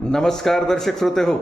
नमस्कार दर्शक श्रोते हो.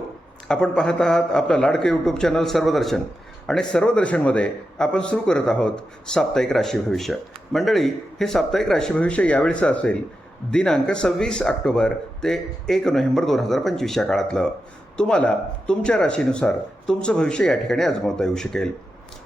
आपण पाहत आहात आपलं लाडके यूट्यूब चॅनल सर्वदर्शन. आणि सर्वदर्शनमध्ये आपण सुरू करत आहोत साप्ताहिक राशी भविष्य. मंडळी हे साप्ताहिक राशी भविष्य यावेळीचं असेल दिनांक सव्वीस ऑक्टोबर ते एक नोव्हेंबर दोन हजार पंचवीस या काळातलं. तुम्हाला तुमच्या राशीनुसार तुमचं भविष्य या ठिकाणी आजमावता येऊ शकेल.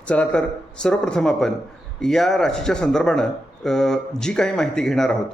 चला तर सर्वप्रथम आपण या राशीच्या संदर्भानं जी काही माहिती घेणार आहोत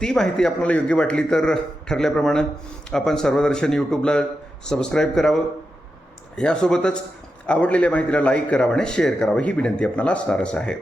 ती माहिती आपल्याला योग्य वाटली तर ठरल्याप्रमाणे आपण सर्वदर्शन यूट्यूबला सबस्क्राईब करावं. यासोबतच आवडलेल्या माहितीला लाईक करावं आणि शेअर करावं ही विनंती आपल्याला असणारच आहे.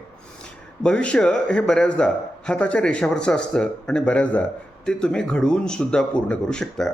भविष्य हे बऱ्याचदा हाताच्या रेषावरचं असतं आणि बऱ्याचदा ते तुम्ही घडवून सुद्धा पूर्ण करू शकता.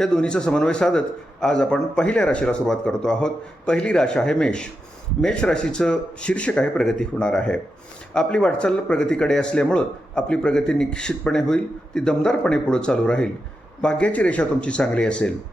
या दोन्हीचा समन्वय साधत आज आपण पहिल्या राशीला सुरुवात करतो आहोत. पहिली राशी आहे मेष. मेष राशीचं शीर्षक आहे प्रगती होणार आहे. आपली वाटचाल प्रगतीकडे असल्यामुळं आपली प्रगती निश्चितपणे होईल ती दमदारपणे पुढं चालू राहील. भाग्याची रेषा तुमची चांगली असेल.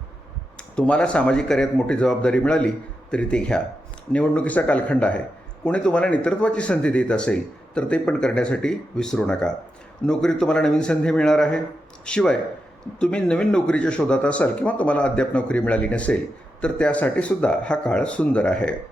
तुम्हाला सामाजिक कार्यात मोठी जबाबदारी मिळाली तरी ती घ्या. निवडणुकीचा कालखंड आहे. कोणी तुम्हाला नेतृत्वाची संधी देत असेल तर ते पण करण्यासाठी विसरू नका. नोकरीत तुम्हाला नवीन संधी मिळणार आहे. शिवाय तुम्ही नवीन नोकरीच्या शोधात असाल किंवा तुम्हाला अद्याप नोकरी मिळाली नसेल तर त्यासाठी सुद्धा हा काळ सुंदर आहे.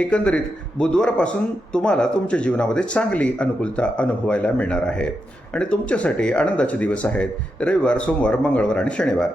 एकंदरीत बुधवारपासून तुम्हाला तुमच्या जीवनामध्ये चांगली अनुकूलता अनुभवायला मिळणार आहे. आणि तुमच्यासाठी आनंदाचे दिवस आहेत. रविवार सोमवार मंगळवार आणि शनिवार.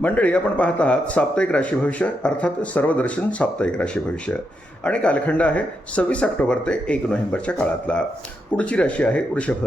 मंडळी आपण पाहत आहात साप्ताहिक राशी भविष्य अर्थात सर्वदर्शन साप्ताहिक राशी भविष्य. आणि कालखंड आहे सव्वीस ऑक्टोबर ते एक नोव्हेंबरच्या काळातला. पुढची राशी आहे वृषभ.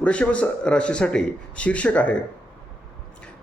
वृषभ स- राशीसाठी शीर्षक आहे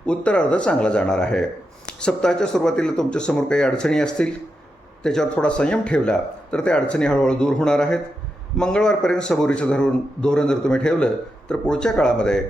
उत्तरार्ध चांगला जाणार आहे. सप्ताहाच्या सुरुवातीला तुमच्यासमोर काही अडचणी असतील त्याच्यावर थोडा संयम ठेवला तर त्या अडचणी हळूहळू दूर होणार आहेत. मंगळवारपर्यंत सबुरीचं धरून धोरण जर तुम्ही ठेवलं तर पुढच्या काळामध्ये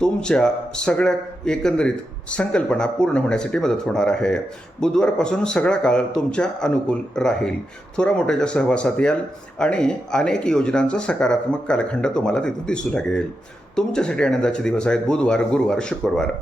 तुमच्या सगळ्या एकंदरीत संकल्पना पूर्ण होण्यासाठी मदत होणार आहे. बुधवारपासून सगळा काळ तुमच्या अनुकूल राहील. थोरा मोठ्याच्या सहवासात याल आणि अनेक योजनांचा सकारात्मक कालखंड तुम्हाला तिथं दिसू लागेल. तुमच्यासाठी आनंदाचे दिवस आहेत बुधवार गुरुवार शुक्रवार.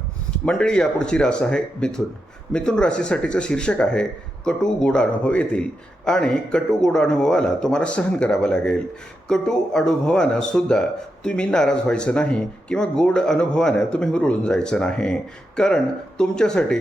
मंडळी यापुढची रास आहे मिथुन. मिथुन राशीसाठीचं शीर्षक आहे कटू गोड अनुभव येतील. आणि कटू गोड अनुभवाला तुम्हाला सहन करावं लागेल. कटू अनुभवानं सुद्धा तुम्ही नाराज व्हायचं नाही किंवा गोड अनुभवानं तुम्ही हुरळून जायचं नाही. कारण कारण तुमच्यासाठी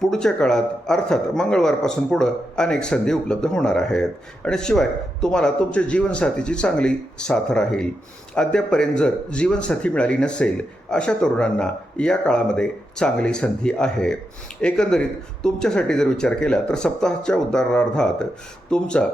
पुढच्या काळात अर्थात मंगळवारपासून पुढं अनेक संधी उपलब्ध होणार आहेत. आणि शिवाय तुम्हाला तुमच्या जीवनसाथीची चांगली साथ राहील. अद्यापपर्यंत जर जीवनसाथी मिळाली नसेल अशा तरुणांना या काळामध्ये चांगली संधी आहे. एकंदरीत तुमच्यासाठी जर विचार केला तर सप्ताहाच्या उत्तरार्धात तुमचा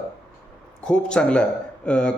खूप चांगला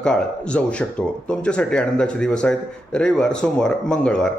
काळ जाऊ शकतो. तुमच्यासाठी आनंदाचे दिवस आहेत. रविवार सोमवार मंगळवार.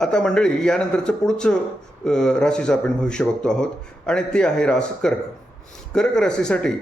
आता मंडळी यानंतरचं पुढचं राशीचं आपण भविष्य बघतो आहोत. आणि ते आहे रास कर्क. कर्क राशीसाठी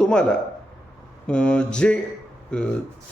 तुम्हाला जे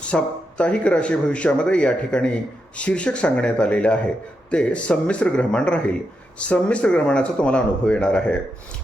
साप्ताहिक राशी भविष्यामध्ये या ठिकाणी शीर्षक सांगण्यात आलेलं आहे ते संमिश्र ग्रहमाण राहील. संमिश्र ग्रहमाणाचा तुम्हाला अनुभव येणार आहे.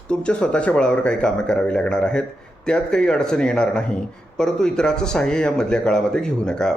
तुमच्या स्वतःच्या बळावर काही कामे करावी लागणार आहेत. त्यात काही अडचणी येणार नाही. परंतु इतराचं सहाय्य या मधल्या काळामध्ये घेऊ नका.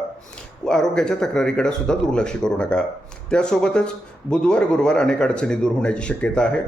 आरोग्याच्या तक्रारीकडे सुद्धा दुर्लक्ष करू नका. त्यासोबतच बुधवार गुरुवार अनेक अडचणी दूर होण्याची शक्यता आहे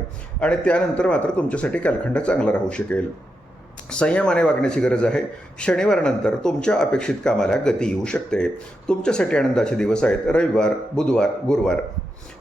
आणि त्यानंतर मात्र तुमच्यासाठी कालखंड चांगला राहू शकेल. संयमाने वागण्याची गरज आहे. शनिवारनंतर तुमच्या अपेक्षित कामाला गती येऊ शकते. तुमच्यासाठी आनंदाचे दिवस आहेत. रविवार बुधवार गुरुवार.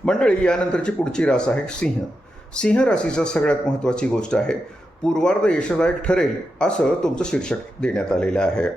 मंडळी यानंतरची पुढची रास आहे सिंह. सिंह राशीचा सगळ्यात महत्त्वाची गोष्ट आहे. पूर्वार्ध यशदायक ठरेल असं तुमचं शीर्षक देण्यात आलेलं आहे.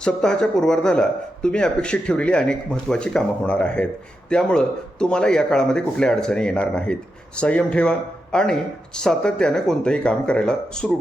सप्ताहाच्या पूर्वार्धाला तुम्ही अपेक्षित ठेवलेली अनेक महत्त्वाची कामं होणार आहेत. त्यामुळं तुम्हाला या काळामध्ये कुठल्या अडचणी येणार नाहीत. संयम ठेवा आणि सातत्यानं कोणतंही काम करायला सुरू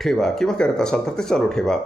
ठेवा किंवा करत असाल तर ते चालू ठेवा.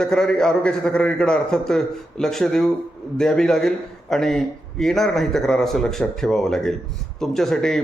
तक्रारी आरोग्याच्या तक्रारीकडे अर्थात लक्ष देऊ द्यावी लागेल आणि येणार नाही तक्रार असं लक्षात ठेवावं लागेल. तुमच्यासाठी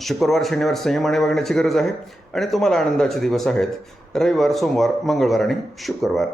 शुक्रवार शनिवार संयमाने वागण्याची गरज आहे आणि तुम्हाला आनंदाचे दिवस आहेत. रविवार सोमवार मंगळवार आणि शुक्रवार.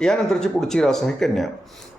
यानंतरची पुढची रास आहे कन्या.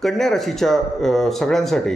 कन्या राशीच्या सगळ्यांसाठी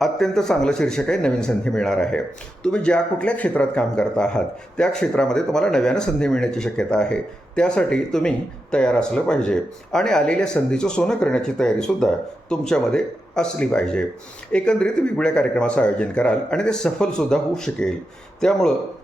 अत्यंत चांगलं शीर्षक आहे नवीन संधी मिळणार आहे. तुम्ही ज्या कुठल्या क्षेत्रात काम करता आहात त्या क्षेत्रामध्ये तुम्हाला नव्यानं संधी मिळण्याची शक्यता आहे. त्यासाठी तुम्ही तयार असलं पाहिजे. आणि आलेल्या संधीचं सोनं करण्याची तयारीसुद्धा तुमच्यामध्ये असली पाहिजे. एकंदरीत वेगवेगळ्या कार्यक्रमाचं आयोजन कराल आणि ते सफलसुद्धा होऊ शकेल. त्यामुळं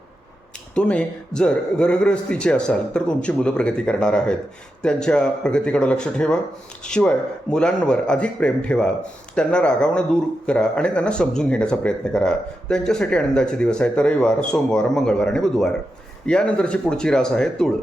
तुम्ही जर गर्भगृहस्थीचे असाल तर तुमची मुलं प्रगती करणार आहेत. त्यांच्या प्रगतीकडे लक्ष ठेवा. शिवाय मुलांवर अधिक प्रेम ठेवा. त्यांना रागावणं दूर करा आणि त्यांना समजून घेण्याचा प्रयत्न करा. त्यांच्यासाठी आनंदाचे दिवस आहेत. रविवार सोमवार मंगळवार आणि बुधवार. यानंतरची पुढची रास आहे तुळ.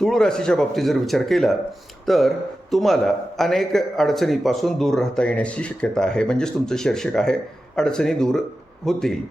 तुळ राशीच्या बाबतीत जर विचार केला तर तुम्हाला अनेक अडचणीपासून दूर राहता येण्याची शक्यता आहे. म्हणजेच तुमचं शीर्षक आहे अडचणी दूर होतील.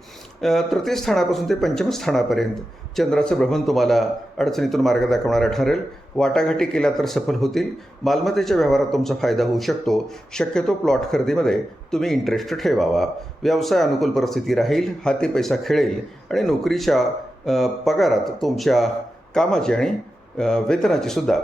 तृतीय स्थानापासून ते पंचम स्थानापर्यंत. चंद्राचं भ्रमण तुम्हाला अडचणीतून मार्ग दाखवणारा ठरेल. वाटाघाटी केल्या तर सफल होतील. मालमत्तेच्या व्यवहारात तुमचा फायदा होऊ शकतो. शक्यतो प्लॉट खरेदीमध्ये तुम्ही इंटरेस्ट ठेवावा. व्यवसाय अनुकूल परिस्थिती राहील हाती पैसा खेळेल आणि नोकरीच्या पगारात तुमच्या कामाची आणि वेतनाची सुद्धा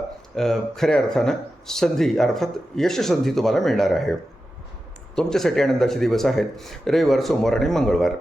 खऱ्या अर्थानं संधी अर्थात यशसंधी तुम्हाला मिळणार आहे. तुमच्यासाठी आनंदाचे दिवस आहेत. रविवार सोमवार आणि मंगळवार.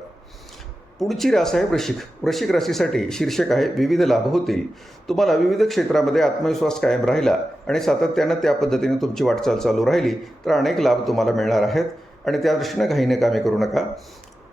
पुढची रास आहे वृश्चिक. वृश्चिक राशीसाठी शीर्षक आहे विविध लाभ होतील. तुम्हाला विविध क्षेत्रामध्ये आत्मविश्वास कायम राहिला आणि सातत्यानं त्या पद्धतीने तुमची वाटचाल चालू राहिली तर अनेक लाभ तुम्हाला मिळणार आहेत. आणि त्या दृष्टीनं घाईने कामे करू नका.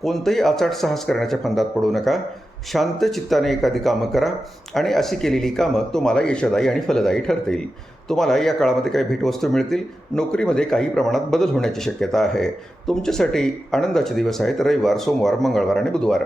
कोणतंही आचाट साहस करण्याच्या फंदात पडू नका. शांत चित्ताने एखादी कामं करा आणि अशी केलेली कामं तुम्हाला यशदायी आणि फलदायी ठरतील. तुम्हाला या काळामध्ये काही भेटवस्तू मिळतील. नोकरीमध्ये काही प्रमाणात बदल होण्याची शक्यता आहे. तुमच्यासाठी आनंदाचे दिवस आहेत. रविवार सोमवार मंगळवार आणि बुधवार.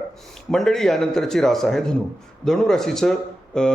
मंडळी यानंतरची रास आहे धनु. धनु राशीचं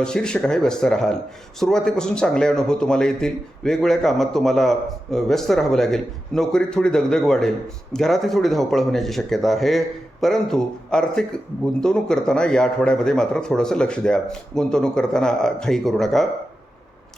शीर्षक आहे व्यस्त राहाल. सुरुवातीपासून चांगले अनुभव तुम्हाला येतील. वेगवेगळ्या कामात तुम्हाला व्यस्त राहावं लागेल. नोकरीत थोडी दगदग वाढेल. घरातही थोडी धावपळ होण्याची शक्यता आहे. परंतु आर्थिक गुंतवणूक करताना या आठवड्यामध्ये मात्र थोडंसं लक्ष द्या. गुंतवणूक करताना घाई करू नका.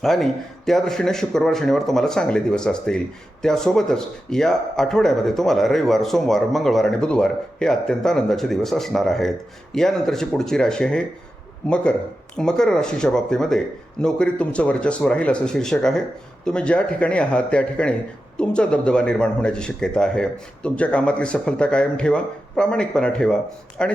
आणि त्या दृष्टीने शुक्रवार शनिवार तुम्हाला चांगले दिवस असतील. त्यासोबतच या आठवड्यामध्ये तुम्हाला रविवार सोमवार मंगळवार आणि बुधवार हे अत्यंत आनंदाचे दिवस असणार आहेत. यानंतरची पुढची राशी आहे मकर मकर राशीच्या बाबतीमध्ये नोकरीत तुमचं वर्चस्व राहील असं शीर्षक आहे. तुम्ही ज्या ठिकाणी आहात त्या ठिकाणी तुमचा दबदबा निर्माण होण्याची शक्यता आहे. तुमच्या कामातली सफलता कायम ठेवा प्रामाणिकपणा ठेवा आणि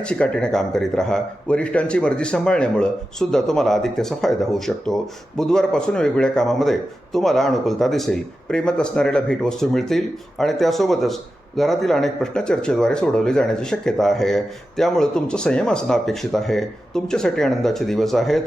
चिकाटीने काम करीत राहा. वरिष्ठांची मर्जी सांभाळण्यामुळं सुद्धा तुम्हाला आदित्यचा फायदा होऊ शकतो. बुधवारपासून वेगवेगळ्या कामामध्ये तुम्हाला अनुकूलता दिसेल. प्रेमात असणाऱ्याला भेटवस्तू मिळतील आणि त्यासोबतच घरातील अनेक प्रश्न चर्चेद्वारे सोडवले जाण्याची शक्यता आहे. त्यामुळे तुमचं संयम असणं अपेक्षित आहे. तुमच्यासाठी आनंदाचे दिवस आहेत.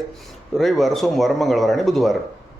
रविवार सोमवार मंगळवार आणि बुधवार.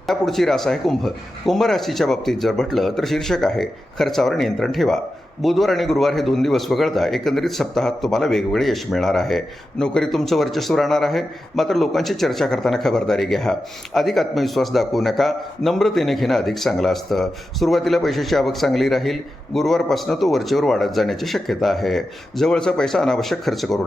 या पुढची रास आहे कुंभ. कुंभ राशीच्या बाबतीत जर म्हटलं तर शीर्षक आहे खर्चावर नियंत्रण ठेवा. बुधवार आणि गुरुवार हे दोन दिवस वगळता एकंदरीत सप्ताहात तुम्हाला वेगवेगळे यश मिळणार आहे. नोकरी तुमचं वर्चस्व राहणार आहे. मात्र लोकांची चर्चा करताना खबरदारी घ्या. अधिक आत्मविश्वास दाखवू नका. नम्रतेने घेणं अधिक चांगलं असतं. सुरुवातीला पैशाची आवक चांगली राहील. गुरुवारपासून तो वरचेवर वाढत जाण्याची शक्यता आहे. जवळचा पैसा अनावश्यक खर्च करू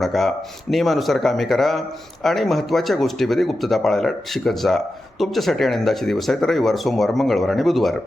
नका. नियमानुसार कामे करा आणि महत्त्वाच्या गोष्टीमध्ये गुप्तता पाळायला शिकत जा. तुमच्यासाठी आनंदाचे दिवस आहेत. रविवार सोमवार मंगळवार आणि बुधवार.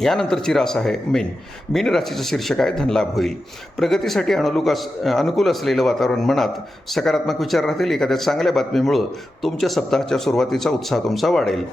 यानंतरची रास आहे मीन. मीन राशीचं शीर्षक आहे धनलाभ होईल. प्रगतीसाठी अनुलूक अस अनुकूल असलेलं वातावरण मनात सकारात्मक विचार राहतील. एखाद्या चांगल्या बातमीमुळं तुमच्या सप्ताहाच्या सुरुवातीचा उत्साह तुमचा वाढेल.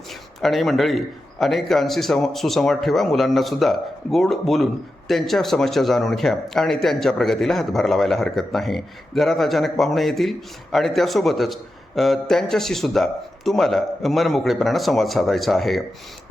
आणि मंडळी अनेकांशी सं सुसंवाद ठेवा. मुलांनासुद्धा गोड बोलून त्यांच्या समस्या जाणून घ्या आणि त्यांच्या प्रगतीला हातभार लावायला हरकत नाही. घरात अचानक पाहुणे येतील आणि त्यासोबतच त्यांच्याशी सुद्धा तुम्हाला मनमोकळेपणानं संवाद साधायचा आहे.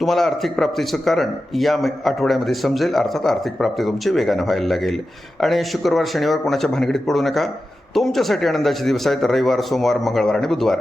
तुम्हाला आर्थिक प्राप्तीचं कारण या आठवड्यामध्ये समजेल अर्थात आर्थिक प्राप्ती तुमची वेगानं व्हायला लागेल. आणि शुक्रवार शनिवार कोणाच्या भानगडीत पडू नका. तुमच्यासाठी आनंदाचे दिवस आहेत. रविवार सोमवार मंगळवार आणि बुधवार.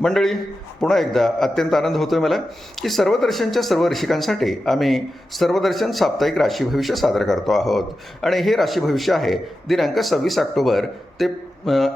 मंडळी पुन्हा एकदा अत्यंत आनंद होतोय मला की सर्वदर्शनच्या सर्व रसिकांसाठी आम्ही सर्वदर्शन साप्ताहिक राशी भविष्य सादर करतो आहोत. आणि हे राशी भविष्य आहे दिनांक सव्वीस ऑक्टोबर ते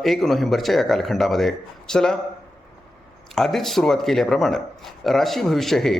एक नोव्हेंबरच्या या कालखंडामध्ये. चला आधीच सुरुवात केल्याप्रमाणे राशी भविष्य हे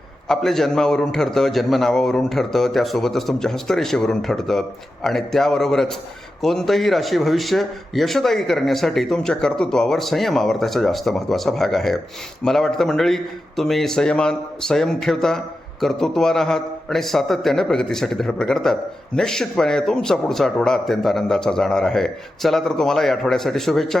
आपल्या जन्मावरून ठरतं जन्मनावावरून ठरतं त्यासोबतच तुमच्या हस्तरेषेवरून ठरतं. आणि त्याबरोबरच कोणतंही राशी भविष्य यशदायी करण्यासाठी तुमच्या कर्तृत्वावर संयमावर त्याचा जास्त महत्त्वाचा भाग आहे. मला वाटतं मंडळी तुम्ही संयमान संयम ठेवता कर्तृत्वान आहात आणि सातत्याने प्रगतीसाठी धडपड करतात. निश्चितपणे तुमचा पुढचा आठवडा अत्यंत आनंदाचा जाणार आहे. चला तर तुम्हाला या आठवड्यासाठी शुभेच्छा.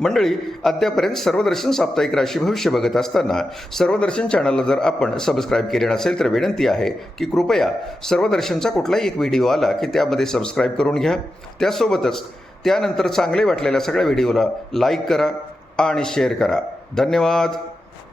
मंडळी अद्यापर्यंत सर्वदर्शन साप्ताहिक राशी भविष्य बघत असताना सर्वदर्शन चॅनलला जर आपण सबस्क्राईब केले नसेल तर विनंती आहे की कृपया सर्वदर्शनचा कुठलाही एक व्हिडिओ आला की त्यामध्ये सबस्क्राईब करून घ्या. त्यासोबतच त्यानंतर चांगले वाटलेल्या सगळ्या व्हिडिओला लाईक करा आणि शेअर करा. धन्यवाद.